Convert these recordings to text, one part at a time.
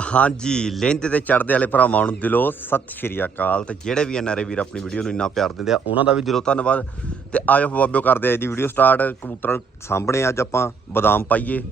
ਹਾਂਜੀ, ਲਹਿੰਦੇ ਤੇ ਚੜਦੇ ਵਾਲੇ ਭਰਾਵਾਂ ਨੂੰ ਦਿਲੋਂ ਸਤਿ ਸ਼੍ਰੀ ਅਕਾਲ। ਤੇ ਜਿਹੜੇ ਵੀ ਐਨਆਰਏ ਵੀਰ ਆਪਣੀ ਵੀਡੀਓ ਨੂੰ ਇੰਨਾ ਪਿਆਰ ਦਿੰਦੇ ਆ, ਉਹਨਾਂ ਦਾ ਵੀ ਦਿਲੋਂ ਧੰਨਵਾਦ। ਤੇ ਆਇਓ ਬਾਬਿਓ ਕਰਦੇ ਆ ਇਹਦੀ ਵੀਡੀਓ ਸਟਾਰਟ। ਕਬੂਤਰਾਂ ਸਾਹਮਣੇ ਅੱਜ ਆਪਾਂ, ਬਦਾਮ ਪਾਈਏ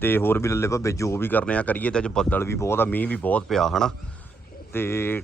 ਤੇ ਹੋਰ ਵੀ ਲੱਲੇ ਭੱਬੇ ਜੋ ਵੀ ਕਰਨੇ ਆ ਕਰੀਏ ਤੇ ਅੱਜ ਬੱਦਲ ਵੀ ਬਹੁਤ ਆ, ਮੀਂਹ ਵੀ ਬਹੁਤ ਪਿਆ, ਹਨਾ? ਤੇ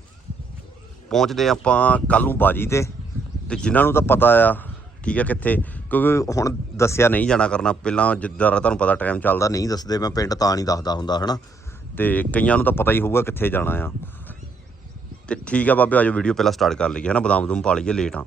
ਪਹੁੰਚਦੇ ਆਪਾਂ ਕੱਲ ਨੂੰ ਬਾਜੀ ਤੇ। ਤੇ ਜਿਨ੍ਹਾਂ ਨੂੰ ਤਾਂ ਪਤਾ ਆ, ਠੀਕ ਹੈ ਕਿੱਥੇ, ਕਿਉਂਕਿ ਹੁਣ ਦੱਸਿਆ ਨਹੀਂ ਜਾਣਾ ਕਰਨਾ। ਪਹਿਲਾਂ ਜਿੱਦਾਂ ਦਾ ਤੁਹਾਨੂੰ ਪਤਾ ਟਾਈਮ ਚੱਲਦਾ, ਨਹੀਂ ਦੱਸਦੇ, ਮੈਂ ਪਿੰਡ ਤਾਂ ਨਹੀਂ ਦੱਸਦਾ ਹੁੰਦਾ, ਹਨਾ? ਤੇ ਕਈਆਂ ਨੂੰ ਤਾਂ ਪਤਾ ਹੀ ਹੋਊਗਾ ਕਿੱਥੇ ਜਾਣਾ ਆ। ਤੇ ਠੀਕ ਆ ਬਾਬੇ ਆਜੋ ਵੀਡੀਓ ਪਹਿਲਾਂ ਸਟਾਰਟ ਕਰ ਲਈਏ ਹਨਾ, ਬਦਾਮ ਦੂਮ ਪਾ ਲਈਏ ਲੇਟ ਆ।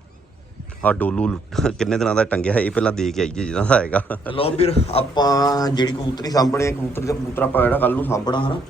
ਆ ਡੋਲੂ ਲੁੱਟ- ਕਿੰਨੇ ਦਿਨਾਂ ਦਾ ਟੰਗਿਆ ਇਹ ਪਹਿਲਾਂ ਦੇ ਕੇ ਆਈਏ ਜਿਹਨਾਂ ਦਾ ਹੈਗਾ। ਲੋ ਵੀਰ, ਆਪਾਂ ਜਿਹੜੀ ਕਬੂਤਰੀ ਸਾਂਭਣੇ ਕਬੂਤਰੀ ਦਾ ਕਬੂਤਰਾ ਆਪਾਂ ਜਿਹੜਾ ਕੱਲ ਨੂੰ ਸਾਂਭਣਾ ਹਨਾ।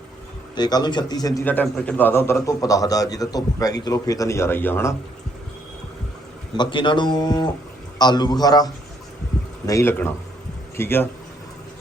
ਤੇ ਕੱਲ ਨੂੰ 36 37 ਦਾ ਟੈਂਪਰੇਚਰ ਦੱਸਦਾ ਉਧਰ ਧੁੱਪ ਦੱਸਦਾ, ਜਿਹਦਾ ਧੁੱਪ ਪੈ ਗਈ, ਚਲੋ ਫੇਰ ਤਾਂ ਨਜ਼ਾਰਾ ਹੀ ਆ ਹਨਾ। ਬਾਕੀ ਇਹਨਾਂ ਨੂੰ ਆਲੂ ਬੁਖਾਰਾ ਨਹੀਂ ਲੱਗਣਾ, ਠੀਕ ਆ।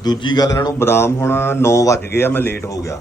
ਦੂਜੀ ਗੱਲ ਇਹਨਾਂ ਨੂੰ ਬਦਾਮ ਹੁਣ 9 ਵੱਜ ਗਏ ਆ, ਮੈਂ ਲੇਟ ਹੋ ਗਿਆ।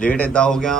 ਲੇਟ ਇਦਾਂ ਹੋ ਗਿਆ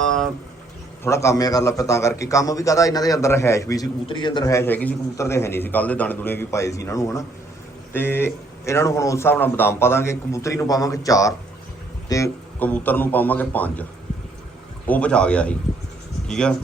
ਥੋੜਾ ਕੰਮ ਆ ਕਰ ਲੱਪਾ ਤਾਂ ਕਰਕੇ। ਕੰਮ ਵੀ ਕਦਾ ਇਹਨਾਂ ਦੇ ਅੰਦਰ ਹੈਸ਼ ਵੀ ਸੀ, ਕਬੂਤਰੀ ਦੇ ਅੰਦਰ ਹੈਸ਼ ਹੈਗੀ ਸੀ, ਕਬੂਤਰ ਦੇ ਹੈ ਨਹੀਂ ਸੀ। ਕੱਲ ਦੇ ਦਾਣੇ ਦੁਣੇ ਵੀ ਪਾਏ ਸੀ ਇਹਨਾਂ ਨੂੰ ਹਨਾ। ਤੇ ਇਹਨਾਂ ਨੂੰ ਹੁਣ ਉਸ ਹਿਸਾਬ ਨਾਲ ਬਦਾਮ ਪਾ ਦਾਂਗੇ, ਕਬੂਤਰੀ ਨੂੰ ਪਾਵਾਂਗੇ 4 ਤੇ ਕਬੂਤਰ ਨੂੰ ਪਾਵਾਂਗੇ 5 ਉਹ ਬਚਾ ਗਿਆ ਸੀ, ਠੀਕ ਆ?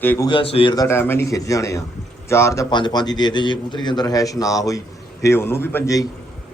ਤੇ ਕਿਉਂਕਿ ਸਵੇਰ ਦਾ ਟਾਈਮ ਹੈ, ਨਹੀਂ ਖਿੱਚ ਜਾਣੇ ਆ। 4 ਜਾਂ 5 5 ਹੀ ਦੇ ਦੇ ਜੇ, ਕਬੂਤਰੀ ਦੇ ਅੰਦਰ ਹੈਸ਼ ਨਾ ਹੋਈ ਫੇ ਉਹਨੂੰ ਵੀ ਪੰਜੇ ਹੀ।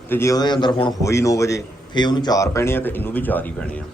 ਤੇ ਜੇ ਉਹਦੇ ਅੰਦਰ ਹੁਣ ਹੋਈ 9 ਵਜੇ ਫੇ ਉਹਨੂੰ ਚਾਰ ਪੈਣੇ ਆ ਤੇ ਇਹਨੂੰ ਵੀ ਚਾਰ ਹੀ ਪੈਣੇ ਆ।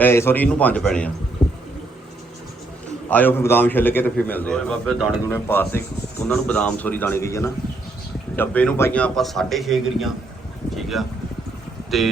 ਐ ਸੌਰੀ ਇਹਨੂੰ ਪੰਜ ਪੈਣੇ ਆ। ਆਇਓ ਫੇ ਬਦਾਮ ਛਿੱਲ ਕੇ ਤੇ ਫੇ ਮਿਲਦੇ ਆ। ਬਾਬੇ ਦਾਣੇ ਦੂਣੇ ਪਾਸੇ ਉਹਨਾਂ ਨੂੰ ਬਦਾਮ ਸੋਰੀ ਦਾਣੇ ਗਈ ਆ ਨਾ। ਡੱਬੇ ਨੂੰ ਪਾਈਆਂ ਆਪਾਂ 6.5 ਗਿਰੀਆਂ ਠੀਕ ਆ। ਤੇ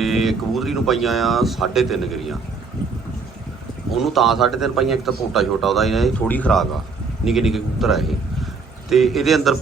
ਕਬੂਤਰੀ ਨੂੰ ਪਾਈਆਂ ਆ 3.5 ਗਿਰੀਆਂ ਉਹਨੂੰ ਤਾਂ 3.5 ਪਾਈਆਂ, ਇੱਕ ਤਾਂ ਪੋਟਾ ਛੋਟਾ ਉਹਦਾ, ਇਹ ਥੋੜੀ ਖਰਾਕ ਆ। ਨਿੱਕੇ ਨਿੱਕੇ ਕਬੂਤਰ ਆ ਇਹ। ਤੇ ਇਹਦੇ ਅੰਦਰ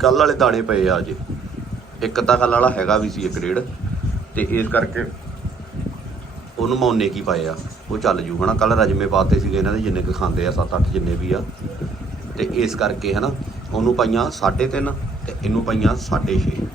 ਕੱਲ ਵਾਲੇ ਦਾਣੇ ਪਏ ਆ ਅਜੇ। ਇੱਕ ਤਾਂ ਕੱਲ ਵਾਲਾ ਹੈਗਾ ਵੀ ਸੀ ਇੱਕ ਡੇਢ। ਤੇ ਇਸ ਕਰਕੇ ਉਹਨੂੰ ਮੈਂ ਕੀ ਪਾਏ ਆ? ਉਹ ਚੱਲ ਜੂ, ਹਨਾ? ਕੱਲ ਰਜਮੇ ਪਾਤੇ ਸੀਗੇ ਇਹਨਾਂ ਦੇ, ਜਿੰਨੇ ਕੁ ਖਾਂਦੇ ਆ 7-8 ਜਿੰਨੇ ਵੀ ਆ। ਤੇ ਇਸ ਕਰਕੇ, ਹਨਾ, ਉਹਨੂੰ ਪਾਈਆਂ 3.5 ਤੇ ਇਹਨੂੰ ਪਾਈਆਂ 6.5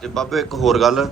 ਤੇ ਬਾਬੇ, ਇੱਕ ਹੋਰ ਗੱਲ।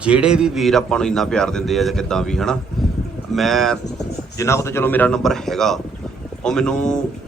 ਜਿਹੜੇ ਵੀ ਵੀਰ ਆਪਾਂ ਨੂੰ ਇੰਨਾ ਪਿਆਰ ਦਿੰਦੇ ਆ ਜਾਂ ਕਿੱਦਾਂ ਵੀ, ਹਨਾ, ਮੈਂ ਜਿਨ੍ਹਾਂ ਕੋਲ ਤਾਂ ਚਲੋ ਮੇਰਾ ਨੰਬਰ ਹੈਗਾ, ਉਹ ਮੈਨੂੰ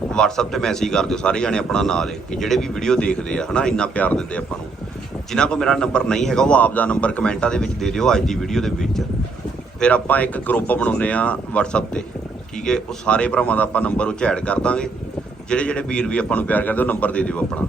WhatsApp ਤੇ ਮੈਸੇਜ ਕਰ ਦਿਓ, ਸਾਰੇ ਜਾਣੇ ਆਪਣਾ ਨਾਂ ਲੈ ਕਿ। ਜਿਹੜੇ ਵੀ ਵੀਡੀਓ ਦੇਖਦੇ ਆ, ਹਨਾ, ਇੰਨਾ ਪਿਆਰ ਦਿੰਦੇ ਆਪਾਂ ਨੂੰ। ਜਿਨ੍ਹਾਂ ਕੋਲ ਮੇਰਾ ਨੰਬਰ ਨਹੀਂ ਹੈਗਾ, ਉਹ ਆਪ ਦਾ ਨੰਬਰ ਕਮੈਂਟਾਂ ਦੇ ਵਿੱਚ ਦੇ ਦਿਓ ਅੱਜ ਦੀ ਵੀਡੀਓ ਦੇ ਵਿੱਚ। ਫਿਰ ਆਪਾਂ ਇੱਕ ਗਰੁੱਪ ਬਣਾਉਂਦੇ ਆ WhatsApp ਤੇ, ਠੀਕ ਹੈ? ਉਹ ਸਾਰੇ ਭਰਾਵਾਂ ਦਾ ਆਪਾਂ ਨੰਬਰ ਉਹ 'ਚ ਐਡ ਕਰ ਦਾਂਗੇ। ਜਿਹੜੇ ਜਿਹੜੇ ਵੀਰ ਵੀ ਆਪਾਂ ਨੂੰ ਪਿਆਰ ਕਰਦੇ, ਉਹ ਨੰਬਰ ਦੇ ਦਿਓ ਆਪਣਾ।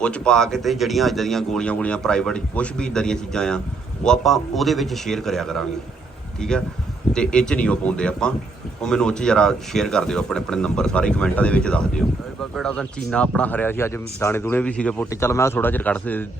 ਉਹ ਚ ਪਾ ਕੇ ਤੇ ਜਿਹੜੀਆਂ ਇਦਾਂ ਦੀਆਂ ਗੋਲੀਆਂ ਗੋਲੀਆਂ ਪ੍ਰਾਈਵੇਟ ਕੁਝ ਵੀ ਇਦਾਂ ਦੀਆਂ ਚੀਜ਼ਾਂ ਆ, ਉਹ ਆਪਾਂ ਉਹਦੇ ਵਿੱਚ ਸ਼ੇਅਰ ਕਰਿਆ ਕਰਾਂਗੇ। ਠੀਕ ਹੈ? ਤੇ ਇਹ ਚ ਨਹੀਂ ਉਹ ਪਾਉਂਦੇ ਆਪਾਂ। ਉਹ ਮੈਨੂੰ ਉਹ ਚ ਜਰਾ ਸ਼ੇਅਰ ਕਰ ਦਿਓ ਆਪਣੇ ਆਪਣੇ ਨੰਬਰ ਸਾਰੇ ਕਮੈਂਟਾਂ ਦੇ ਵਿੱਚ ਦੱਸ ਦਿਓ। ਬਾਬੇੜਾ ਉਹਦਾ ਚੀਨਾ ਆਪਣਾ ਹਰਿਆ ਸੀ ਅੱਜ ਦਾਣੇ ਦੂਣੇ ਵੀ ਸੀਗੇ ਪੋਟੇ। ਚੱਲ ਮੈਂ ਥੋੜਾ ਜਿਹਾ ਕੱਢ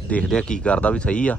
ਦੇਖਦੇ ਆ ਕੀ ਕਰਦਾ ਵੀ ਸਹੀ ਆ।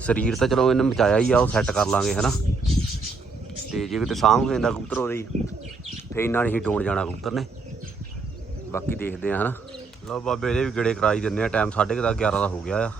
ਸਰੀਰ ਤਾਂ ਚਲੋ ਇਹਨੇ ਮਚਾਇਆ ਹੀ ਆ ਉਹ ਸੈੱਟ ਕਰ ਲਾਂਗੇ ਹਨਾ। ਤੇ ਜੇ ਕਿਤੇ ਸਾਂਭ ਕੇ ਜਾਂਦਾ ਕਬੂਤਰ ਉਹਦੀ ਫੇ ਇੰਨਾ ਨਹੀਂ ਡੋਣ ਜਾਣਾ ਕਬੂਤਰ ਨੇ। ਬਾਕੀ ਦੇਖਦੇ ਆ ਹਨਾ। ਲਓ ਬਾਬੇ ਇਹਦੇ ਵੀ ਗੇੜੇ ਕਰਾਈ ਦਿੰਦੇ ਆ ਟਾਈਮ 11:30 11 ਦਾ ਹੋ ਗਿਆ ਆ।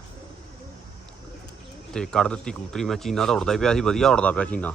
ਤੇ ਕੱਢ ਦਿੱਤੀ ਕਬੂਤਰੀ ਮੈਂ ਚੀਨਾ ਤਾਂ ਉੜਦਾ ਹੀ ਪਿਆ ਸੀ ਵਧੀਆ ਉੜਦਾ ਪਿਆ ਚੀਨਾ।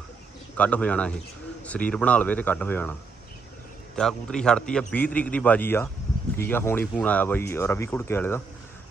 ਕੱਢ ਹੋ ਜਾਣਾ ਇਹ। ਸਰੀਰ ਬਣਾ ਲਵੇ ਤੇ ਕੱਢ ਹੋ ਜਾਣਾ। ਤੇ ਆ ਕਬੂਤਰੀ ਛੱਡਤੀ ਆ 20 ਤਰੀਕ ਦੀ ਬਾਜੀ ਆ। ਠੀਕ ਆ, ਹੁਣ ਹੀ ਫੋਨ ਆਇਆ ਬਾਈ ਰਵੀ ਘੁੜਕੇ ਵਾਲੇ ਦਾ,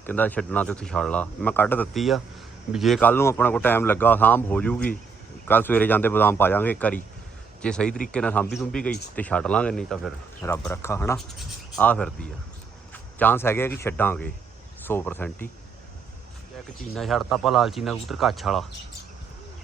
ਕਹਿੰਦਾ ਛੱਡਣਾ ਤੇ ਉੱਥੇ ਛੱਡ ਲਾ। ਮੈਂ ਕੱਢ ਦਿੱਤੀ ਆ, ਵੀ ਜੇ ਕੱਲ ਨੂੰ ਆਪਣਾ ਕੋਲ ਟਾਈਮ ਲੱਗਾ, ਸਾਂਭ ਹੋ ਜੂਗੀ। ਕੱਲ ਸਵੇਰੇ ਜਾਂਦੇ ਬਦਾਮ ਪਾ ਜਾਾਂਗੇ ਇੱਕ ਵਾਰੀ। ਜੇ ਸਹੀ ਤਰੀਕੇ ਨਾਲ ਸਾਂਭੀ ਸੁੰਭੀ ਗਈ ਤੇ ਛੱਡ ਲਾਂਗੇ, ਨਹੀਂ ਤਾਂ ਫਿਰ ਰੱਬ ਰੱਖਾ, ਹਨਾ? ਆ ਫਿਰਦੀ ਆ। ਚਾਂਸ ਹੈਗੇ ਆ ਕਿ ਛੱਡਾਂਗੇ 100% ਹੀ। ਤੇ ਇੱਕ ਚੀਨਾ ਛੱਡਤਾ, ਆਪਾਂ ਲਾਲ ਚੀਨਾ ਕਬੂਤਰ ਕੱਛ ਵਾਲਾ।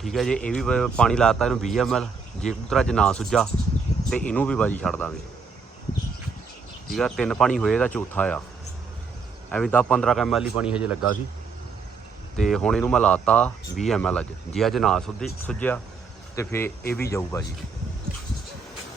ਠੀਕ ਹੈ ਜੇ, ਇਹ ਵੀ ਬ- ਪਾਣੀ ਲਾਤਾ ਇਹਨੂੰ 20 ml ਜੇ ਕਬੂਤਰ ਅੱਜ ਨਾ ਸੁੱਜਾ ਤੇ ਇਹਨੂੰ ਵੀ ਬਾਜੀ ਛੱਡ ਦਾਂਗੇ। ਠੀਕ ਆ, ਤਿੰਨ ਪਾਣੀ ਹੋਏ ਦਾ ਚੌਥਾ ਆ। ਐਵੇਂ 10 15 ml ਹੀ ਪਾਣੀ ਹਜੇ ਲੱਗਾ ਸੀ। ਤੇ ਹੁਣ ਇਹਨੂੰ ਮੈਂ ਲਾਤਾ 20 ml ਅੱਜ। ਜੇ ਅੱਜ ਨਾ ਸੁੱਧੀ ਸੁੱਜਿਆ ਤੇ ਫੇ ਇਹ ਵੀ ਜਾਊਗਾ ਜੀ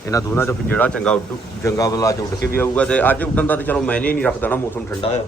ਇਹਨਾਂ ਦੋਨਾਂ ਚੋਂ ਜਿਹੜਾ ਚੰਗਾ ਉੱਡੂ ਚੰਗਾ ਬਲਾ ਚ ਉੱਡ ਕੇ ਵੀ ਆਊਗਾ ਤੇ ਅੱਜ ਉੱਡਣ ਦਾ ਤੇ ਚਲੋ ਮੈਂ ਨਹੀਂ ਰੱਖਦਾ ਨਾ, ਮੌਸਮ ਠੰਡਾ ਆ।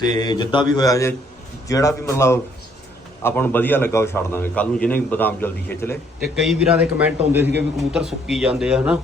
ਤੇ ਜਿੱਦਾਂ ਵੀ ਹੋਇਆ ਜੇ, ਜਿਹੜਾ ਵੀ ਮਤਲਬ ਆਪਾਂ ਨੂੰ ਵਧੀਆ ਲੱਗਾ ਉਹ ਛੱਡ ਦਾਂਗੇ। ਕੱਲ ਨੂੰ ਜਿਹਨੇ ਬਦਾਮ ਜਲਦੀ ਖਿੱਚ ਲੇ ਤੇ ਕਈ ਵੀਰਾਂ ਦੇ ਕਮੈਂਟ ਆਉਂਦੇ ਸੀਗੇ ਵੀ ਕਬੂਤਰ ਸੁੱਕੀ ਜਾਂਦੇ ਆ, ਹਨਾ?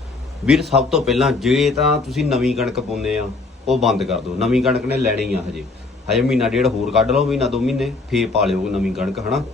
ਵੀਰ, ਸਭ ਤੋਂ ਪਹਿਲਾਂ ਜੇ ਤਾਂ ਤੁਸੀਂ ਨਵੀਂ ਕਣਕ ਪਾਉਂਦੇ ਆ, ਉਹ ਬੰਦ ਕਰ ਦਿਓ। ਨਵੀਂ ਕਣਕ ਨੇ ਲੈਣੀ ਆ ਹਜੇ। ਹਜੇ ਮਹੀਨਾ ਡੇਢ ਹੋਰ ਕੱਢ ਲਓ, ਮਹੀਨਾ ਦੋ ਮਹੀਨੇ, ਫੇਰ ਪਾ ਲਿਓ ਨਵੀਂ ਕਣਕ, ਹਨਾ?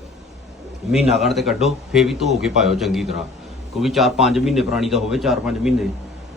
ਮਹੀਨਾ ਕਣ ਤੇ ਕੱਢੋ, ਫੇਰ ਵੀ ਧੋ ਕੇ ਪਾਇਓ ਚੰਗੀ ਤਰ੍ਹਾਂ। ਕਿਉਂਕਿ 4-5 ਮਹੀਨੇ ਪੁਰਾਣੀ ਤਾਂ ਹੋਵੇ 4-5 ਮਹੀਨੇ।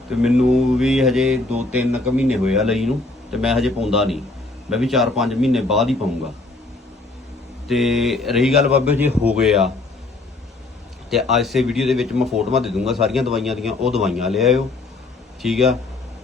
ਤੇ ਮੈਨੂੰ ਵੀ ਹਜੇ 2-3 ਕ ਮਹੀਨੇ ਹੋਏ ਆ ਲਈ ਨੂੰ, ਤੇ ਮੈਂ ਹਜੇ ਪਾਉਂਦਾ ਨਹੀਂ। ਮੈਂ ਵੀ 4-5 ਮਹੀਨੇ ਬਾਅਦ ਹੀ ਪਾਉਂਗਾ। ਤੇ ਰਹੀ ਗੱਲ ਬਾਬੇ, ਜੇ ਹੋ ਗਏ ਆ ਤੇ ਅੱਜ ਸੇ ਵੀਡੀਓ ਦੇ ਵਿੱਚ ਮੈਂ ਫੋਟੋਆਂ ਦੇ ਦੂੰਗਾ ਸਾਰੀਆਂ ਦਵਾਈਆਂ ਦੀਆਂ, ਉਹ ਦਵਾਈਆਂ ਲੈ ਆਇਓ, ਠੀਕ ਆ?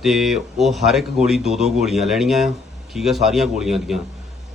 ਤੇ ਉਹ ਹਰ ਇੱਕ ਗੋਲੀ ਦੋ ਦੋ ਗੋਲੀਆਂ ਲੈਣੀਆਂ ਆ, ਠੀਕ ਆ, ਸਾਰੀਆਂ ਗੋਲੀਆਂ ਦੀਆਂ।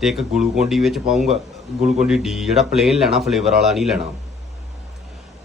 ਤੇ ਇੱਕ ਗਲੂਕੋਨ ਵਿੱਚ ਪਾਉਂਗਾ ਗਲੂਕੋਨ ਡੀ ਡੀ ਜਿਹੜਾ ਪਲੇਨ ਲੈਣਾ ਫਲੇਵਰ ਵਾਲਾ ਨਹੀਂ ਲੈਣਾ।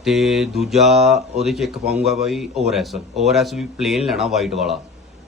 ਤੇ ਦੂਜਾ ਉਹਦੇ ਚ ਇੱਕ ਪਾਉਂਗਾ ਬਾਈ ਓਆਰਐਸ ਓਆਰਐਸ ਵੀ ਪਲੇਨ ਲੈਣਾ ਵਾਈਟ ਵਾਲਾ।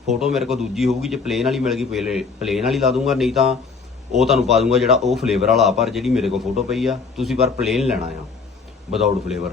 ਫੋਟੋ ਮੇਰੇ ਕੋਲ ਦੂਜੀ ਹੋਊਗੀ, ਜੇ ਪਲੇਨ ਵਾਲੀ ਮਿਲ ਗਈ ਪਲੇਨ ਵਾਲੀ ਲਾ ਦੂੰਗਾ, ਨਹੀਂ ਤਾਂ ਉਹ ਤੁਹਾਨੂੰ ਪਾ ਦੂੰਗਾ ਜਿਹੜਾ ਉਹ ਫਲੇਵਰ ਵਾਲਾ, ਪਰ ਜਿਹੜੀ ਮੇਰੇ ਕੋਲ ਫੋਟੋ ਪਈ ਆ, ਤੁਸੀਂ ਪਰ ਪਲੇਨ ਲੈਣਾ ਆ ਵਿਦਆਊਟ ਫਲੇਵਰ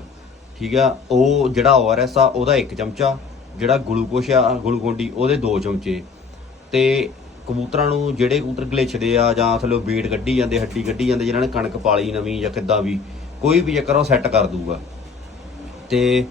ਠੀਕ ਆ? ਉਹ ਜਿਹੜਾ ਓਆਰਐਸ ਆ, ਉਹਦਾ ਇੱਕ ਚਮਚਾ, ਜਿਹੜਾ ਗਲੂਕੋਸ਼ ਆ ਗਲੂਕੋਂਡੀ ਉਹਦੇ ਦੋ ਚਮਚੇ। ਤੇ ਕਬੂਤਰਾਂ ਨੂੰ ਜਿਹੜੇ ਕਬੂਤਰ ਗਲੇਛਦੇ ਆ, ਜਾਂ ਥੱਲੇ ਬੀੜ ਕੱਢੀ ਜਾਂਦੇ, ਹੱਡੀ ਕੱਢੀ ਜਾਂਦੇ, ਜਿਨ੍ਹਾਂ ਨੇ ਕਣਕ ਪਾਲੀ ਨਵੀਂ ਜਾਂ ਕਿੱਦਾਂ ਵੀ, ਕੋਈ ਵੀ ਚੱਕਰ ਉਹ ਸੈੱਟ ਕਰ ਦੂਗਾ। ਤੇ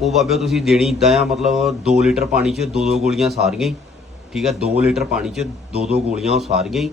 ਉਹ ਬਾਬਿਓ ਤੁਸੀਂ ਦੇਣੀ ਇਦਾਂ ਆ, ਮਤਲਬ 2 ਲੀਟਰ ਪਾਣੀ 'ਚ ਦੋ ਦੋ ਗੋਲੀਆਂ ਸਾਰੀਆਂ ਹੀ। ਠੀਕ ਹੈ 2 ਲੀਟਰ ਪਾਣੀ 'ਚ ਦੋ ਦੋ ਗੋਲੀਆਂ ਉਹ ਸਾਰੀਆਂ ਹੀ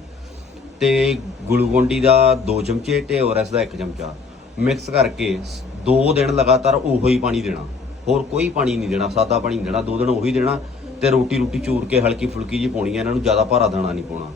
ਤੇ ਗਲੂਕੋਂਡੀ ਦਾ 2 ਚਮਚੇ ਤੇ ਓਰੈਸ ਦਾ 1 ਚਮਚਾ। ਮਿਕਸ ਕਰਕੇ 2 ਦਿਨ ਲਗਾਤਾਰ ਉਹੋ ਹੀ ਪਾਣੀ ਦੇਣਾ। ਹੋਰ ਕੋਈ ਪਾਣੀ ਨਹੀਂ ਦੇਣਾ, ਸਾਦਾ ਪਾਣੀ ਨਹੀਂ ਦੇਣਾ, ਦੋ ਦਿਨ ਉਹੀ ਦੇਣਾ ਤੇ ਰੋਟੀ ਰੋਟੀ ਚੂਰ ਕੇ ਹਲਕੀ ਫੁਲਕੀ ਜੀ ਪਾਉਣੀ ਹੈ ਇਹਨਾਂ ਨੂੰ ਜ਼ਿਆਦਾ ਭਾਰਾ ਦਾਣਾ ਨਹੀਂ ਪਾਉਣਾ।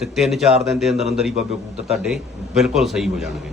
ਤੇ 3-4 ਦਿਨ ਦੇ ਅੰਦਰ ਅੰਦਰ ਹੀ ਬਾਬੇ ਕਬੂਤਰ ਤੁਹਾਡੇ ਬਿਲਕੁਲ ਸਹੀ ਹੋ ਜਾਣਗੇ।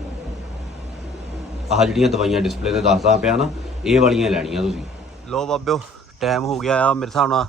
ਆਹ ਜਿਹੜੀਆਂ ਦਵਾਈਆਂ ਡਿਸਪਲੇ ਤੇ ਦੱਸਦਾ ਪਿਆ ਨਾ, ਇਹ ਵਾਲੀਆਂ ਲੈਣੀਆਂ ਤੁਸੀਂ। ਲੋ ਬਾਬਿਓ ਟਾਈਮ ਹੋ ਗਿਆ ਆ ਮੇਰੇ ਹਿਸਾਬ ਨਾਲ।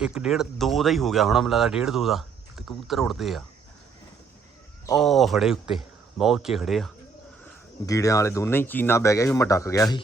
ਇੱਕ ਡੇਢ ਦੋ ਦਾ ਹੀ ਹੋ ਗਿਆ ਹੋਣਾ ਮੈਨੂੰ ਲੱਗਦਾ ਡੇਢ ਦੋ ਦਾ। ਤੇ ਕਬੂਤਰ ਉੜਦੇ ਆ। ਉਹ ਖੜੇ ਉੱਤੇ, ਬਹੁਤ ਉੱਚੇ ਖੜੇ ਆ। ਗੀੜਿਆਂ ਵਾਲੇ ਦੋਨੇ ਹੀ ਚੀਨਾ ਬਹਿ ਗਿਆ ਸੀ, ਮੈਂ ਡੱਕ ਗਿਆ ਸੀ।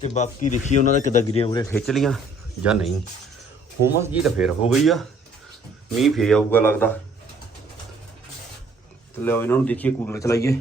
ਤੇ ਬਾਕੀ ਦੇਖੀ ਉਹਨਾਂ ਦਾ ਕਿੱਦਾਂ ਗਿਰੀਆਂ ਉਰੇ ਖਿੱਚ ਲੀਆਂ ਜਾਂ ਨਹੀਂ। ਹੁਮਸ ਜੀ ਤਾਂ ਫੇਰ ਹੋ ਗਈ ਆ। ਮੀਂਹ ਫੇਰ ਆਊਗਾ ਲੱਗਦਾ। ਤੇ ਲਿਓ ਇਹਨਾਂ ਨੂੰ ਦੇਖੀਏ, ਕੂਲਰ ਚਲਾਈਏ।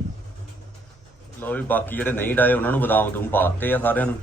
ਲਓ ਵੀ ਬਾਕੀ ਜਿਹੜੇ ਨਹੀਂ ਡਾਏ, ਉਹਨਾਂ ਨੂੰ ਬਦਾਮ ਦੂਮ ਪਾਤੇ ਆ ਸਾਰਿਆਂ ਨੂੰ।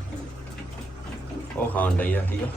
ਉਹ ਖਾਣ ਡਈ ਆ, ਠੀਕ ਆ।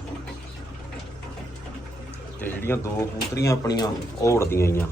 ਤੇ ਜਿਹੜੀਆਂ ਦੋ ਕਬੂਤਰੀਆਂ ਆਪਣੀਆਂ, ਉਹ ਉੜਦੀਆਂ ਆਈਆਂ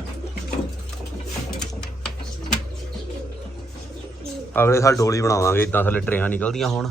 ਅਗਲੇ ਸਾਲ ਡੋਲੀ ਬਣਾਵਾਂਗੇ ਇਦਾਂ ਥੱਲੇ ਟਰੇਆਂ ਨਿਕਲਦੀਆਂ ਹੁਣ।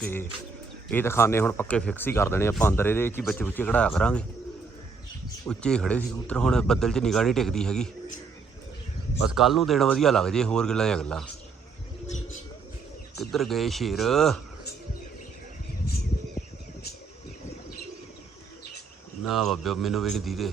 ਤੇ ਇਹ ਤਾਂ ਖਾਨੇ ਹੁਣ ਪੱਕੇ ਫਿਕਸ ਹੀ ਕਰ ਦੇਣੇ, ਆਪਾਂ ਅੰਦਰ ਇਹਦੇ ਵਿੱਚ ਹੀ ਬੱਚੇ ਬੁੱਚੇ ਕਢਾਇਆ ਕਰਾਂਗੇ। ਉੱਚੇ ਹੀ ਖੜੇ ਸੀ ਕਬੂਤਰ, ਹੁਣ ਬੱਦਲ 'ਚ ਨਿਗਾਹ ਨਹੀਂ ਟਿਕਦੀ ਹੈਗੀ। ਬਸ ਕੱਲ ਨੂੰ ਦਿਨ ਵਧੀਆ ਲੱਗ ਜੇ, ਹੋਰ ਗੱਲਾਂ ਜਾਂ ਗੱਲਾਂ। ਕਿੱਧਰ ਗਏ ਸ਼ੇਰ? ਨਾ ਬਾਬਿਓ ਮੈਨੂੰ ਵੀ ਨਹੀਂ ਦੀਦੇ।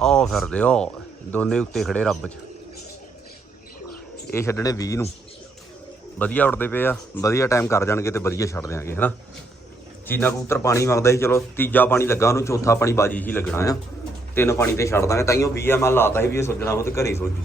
ਆਓ ਫਿਰਦੇ, ਆਓ। ਦੋਨੇ ਉੱਤੇ ਖੜੇ ਰੱਬ 'ਚ। ਇਹ ਛੱਡਣੇ 20 ਨੂੰ। ਵਧੀਆ ਉੱਡਦੇ ਪਏ ਆ। ਵਧੀਆ ਟਾਈਮ ਕਰ ਜਾਣਗੇ ਤੇ ਵਧੀਆ ਛੱਡ ਦਿਆਂਗੇ, ਹਨਾ? ਚੀਨਾ ਕਬੂਤਰ ਪਾਣੀ ਮੰਗਦਾ ਸੀ, ਚਲੋ, ਤੀਜਾ ਪਾਣੀ ਲੱਗਾ ਉਹਨੂੰ, ਚੌਥਾ ਪਾਣੀ ਬਾਜੀ ਹੀ ਲੱਗਣਾ ਆ। ਤਿੰਨ ਪਾਣੀ ਤੇ ਛੱਡ ਦਾਂਗੇ ਤਾਈਓ 20 ਐਮਐਲ ਲਾਤਾ ਸੀ ਵੀ ਇਹ ਸੁੱਜਣਾ ਉਹ ਤੇ ਘਰੇ ਸੋਜੂ।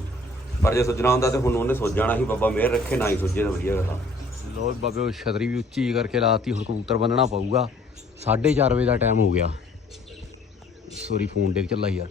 ਪਰ ਜੇ ਸੁੱਜਣਾ ਹੁੰਦਾ ਤੇ ਹੁਣ ਉਹਨੇ ਸੋਚਣਾ ਸੀ, ਬਾਬਾ ਮਿਹਰ ਰੱਖੇ, ਨਾ ਹੀ ਸੋਜੇ ਤਾਂ ਵਧੀਆ ਗੱਲ ਆ। ਲੋ ਬਾਬੇ ਛਤਰੀ ਵੀ ਉੱਚੀ ਕਰਕੇ ਲਾਤੀ, ਹੁਣ ਕਬੂਤਰ ਬੰਨਣਾ ਪਊਗਾ। 4:30 ਵਜੇ ਦਾ ਟਾਈਮ ਹੋ ਗਿਆ। ਸੋਰੀ, ਫੋਨ ਡੇਕ ਚੱਲਾ ਯਾਰ।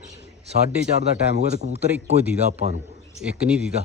4:30 ਦਾ ਟਾਈਮ ਹੋ ਗਿਆ ਤੇ ਕਬੂਤਰ ਇੱਕੋ ਹੀ ਦੀਦਾ ਆਪਾਂ ਨੂੰ। ਇੱਕ ਨਹੀਂ ਦੀਦਾ।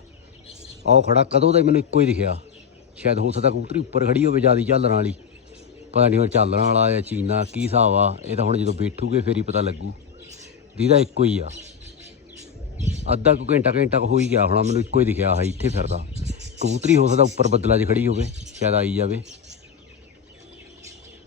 ਆਹ ਖੜਾ ਕਦੋਂ ਦਾ ਹੀ ਮੈਨੂੰ ਇੱਕੋ ਹੀ ਦਿਖਿਆ। ਸ਼ਾਇਦ ਹੋ ਸਕਦਾ ਕਬੂਤਰੀ ਉੱਪਰ ਖੜੀ ਹੋਵੇ ਜਿਆਦੀ ਝਾਲਣ ਵਾਲੀ। ਪਤਾ ਨਹੀਂ ਹੁਣ ਝਾਲਣ ਵਾਲਾ ਜਾਂ ਚੀਨਾ ਕੀ ਹਿਸਾਬ ਆ। ਇਹ ਤਾਂ ਹੁਣ ਜਦੋਂ ਬੈਠੂਗੇ ਫੇਰ ਹੀ ਪਤਾ ਲੱਗੂ। ਦੀਦਾ ਇੱਕੋ ਹੀ ਆ। ਅੱਧਾ ਕੁ ਘੰਟਾ ਘੰਟਾ ਕੁ ਹੋ ਹੀ ਗਿਆ ਹੋਣਾ, ਮੈਨੂੰ ਇੱਕੋ ਹੀ ਦਿਖਿਆ ਹੈ ਇੱਥੇ ਫਿਰਦਾ। ਕਬੂਤਰੀ ਹੋ ਸਕਦਾ ਉੱਪਰ ਬੱਦਲਾਂ 'ਚ ਖੜੀ ਹੋਵੇ, ਸ਼ਾਇਦ ਆਈ ਜਾਵੇ।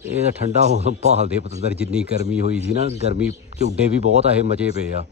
ਇਹ ਤਾਂ ਠੰਡਾ ਹੋ ਭਾਲਦੇ ਪਤੰਦਰ ਜਿੰਨੀ ਗਰਮੀ ਹੋਈ ਸੀ ਨਾ, ਗਰਮੀ ਝੁੱਡੇ ਵੀ ਬਹੁਤ ਆ, ਇਹ ਮਚੇ ਪਏ ਆ।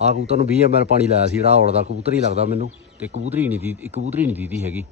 ਆ ਕਬੂਤਰ ਨੂੰ 20 ਐਮਐਲ ਪਾਣੀ ਲਾਇਆ ਸੀ ਜਿਹੜਾ ਔੜਦਾ ਕਬੂਤਰ ਹੀ ਲੱਗਦਾ ਮੈਨੂੰ। ਤੇ ਕਬੂਤਰੀ ਨਹੀਂ ਦੀ ਕਬੂਤਰੀ ਨਹੀਂ ਦੀਦੀ ਹੈਗੀ।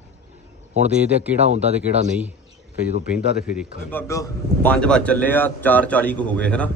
ਹੁਣ ਦੇਖਦੇ ਆ ਕਿਹੜਾ ਹੁੰਦਾ ਤੇ ਕਿਹੜਾ ਨਹੀਂ। ਫਿਰ ਜਦੋਂ ਬਹਿੰਦਾ ਤੇ ਫਿਰ ਦੇਖਾਂਗੇ ਬਾਬਿਓ 5 ਵਜ ਚੱਲੇ ਆ 4:40 ਕੁ ਹੋ ਗਏ, ਹੈਨਾ?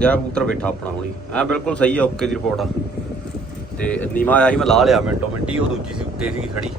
ਤੇ ਆ ਕਬੂਤਰ ਬੈਠਾ ਆਪਣਾ ਹੁਣੀ। ਐ ਬਿਲਕੁਲ ਸਹੀ ਆ, ਓਕੇ ਦੀ ਰਿਪੋਰਟ ਆ। ਤੇ ਨੀਮਾ ਆਇਆ ਸੀ, ਮੈਂ ਲਾ ਲਿਆ ਮਿੰਟੋ ਮਿੰਟੀ, ਉਹ ਦੂਜੀ ਸੀ, ਉੱਤੇ ਸੀਗੀ ਖੜੀ।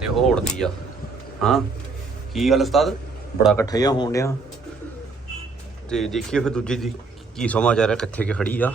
ਤੇ ਉਹ ਉੜਦੀ ਆ। ਹਾਂ? ਕੀ ਗੱਲ ਉਸਤਾਦ? ਬੜਾ ਇਕੱਠਾ ਜਿਹਾ ਹੋਣ ਡਿਆ। ਤੇ ਦੇਖੀਏ ਫਿਰ ਦੂਜੀ ਦੀ ਕੀ ਸਮਾਚਾਰ ਹੈ ਕਿੱਥੇ ਕਿ ਖੜੀ ਆ।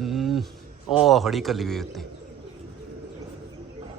ਹੂੰ ਉਹ ਖੜੀ ਕੱਲੀ ਵੇ ਉੱਤੇ।